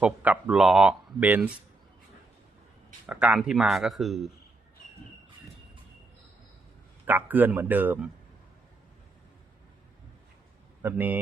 พบกับล้อเบนซ์อาการที่มาก็คือกากเกลื่อนเหมือนเดิม แบบนี้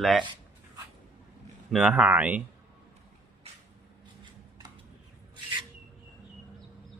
และเนื้อหาย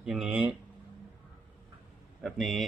อย่างนี้ แบบนี้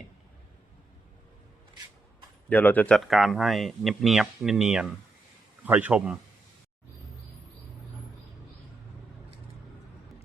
เดี๋ยวเราจะจัดการให้เนียบๆเนียนๆคอยชม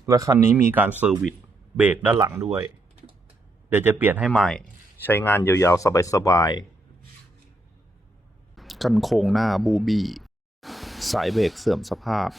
และคันนี้มีการเซอร์วิสเบรกด้านหลังด้วย เดี๋ยวจะเปลี่ยนให้ใหม่ ใช้งานยาวๆ สบายๆ กันโครงหน้าบูบี้ สายเบรกเสื่อมสภาพ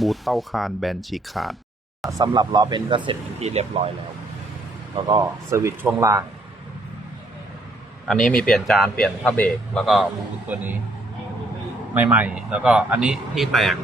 บูทเต้าคานแบนฉีกขาดสำหรับล้อเป็นก็เสร็จเป็นที่เรียบร้อยแล้ว แล้วก็เซอร์วิสช่วงล่าง อันนี้มีเปลี่ยนจานเปลี่ยนผ้าเบรกแล้วก็บูทตัวนี้ใหม่ ๆ แล้วก็อันนี้ที่แตก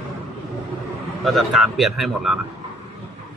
ก็จัดการเปลี่ยนให้หมดแล้วนะเ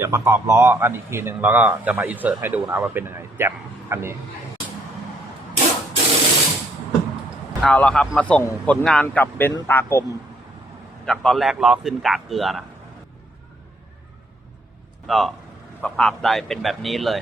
ดี๋ยวประกอบล้อกันอีกทีหนึ่งแล้วก็จะมาอินเสิร์ตให้ดูนะว่าเป็นยังไงแจ่มคันนี้เอาละครับมาส่งผลงานกับเบนซ์ตากลม จากตอนแรกล้อขึ้นกากเกลือนะก็สภาพได้เป็นแบบนี้เลย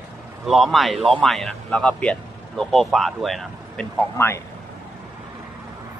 ล้อใหม่ล้อใหม่นะแล้วก็เปลี่ยนโลโก้ฝาด้วยนะเป็นของใหม่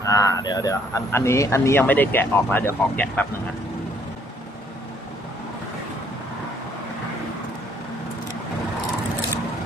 อ่า เดี๋ยวเดี๋ยวอันอันนี้อันนี้ยังไม่ได้แกะออกนะเดี๋ยวขอแกะแป๊บหนึ่งนะ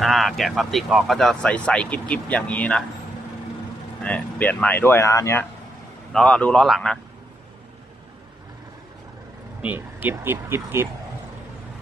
อ่า แกะพลาสติกออกก็จะใสๆกิ๊บๆอย่างนี้นะเนี่ยเปลี่ยนใหม่ด้วยนะอันเนี้ย แล้วดูล้อหลังนะ นี่กิ๊บกิ๊บกิ๊บกิ๊บ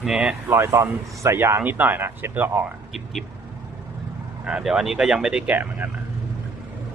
เนี่ยรอยตอนใส่ยางนิดหน่อยนะเช็ดก็ออกอะกิ๊บกิ๊บอ่าเดี๋ยวอันนี้ก็ยังไม่ได้แกะเหมือนกันนะ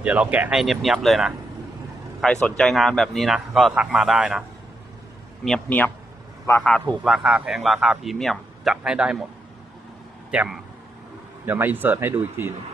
เดี๋ยวเราแกะให้เนียบๆเลยนะใครสนใจงานแบบนี้นะก็ทักมาได้นะเนียบเนียบๆราคาถูกราคาแพงราคาพรีเมียม จัดให้ได้หมด แจ่ม เดี๋ยวมาอินเสิร์ตให้ดูอีกทีหนึง